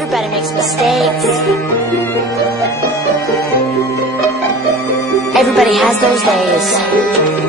Everybody makes mistakes. Everybody has those days.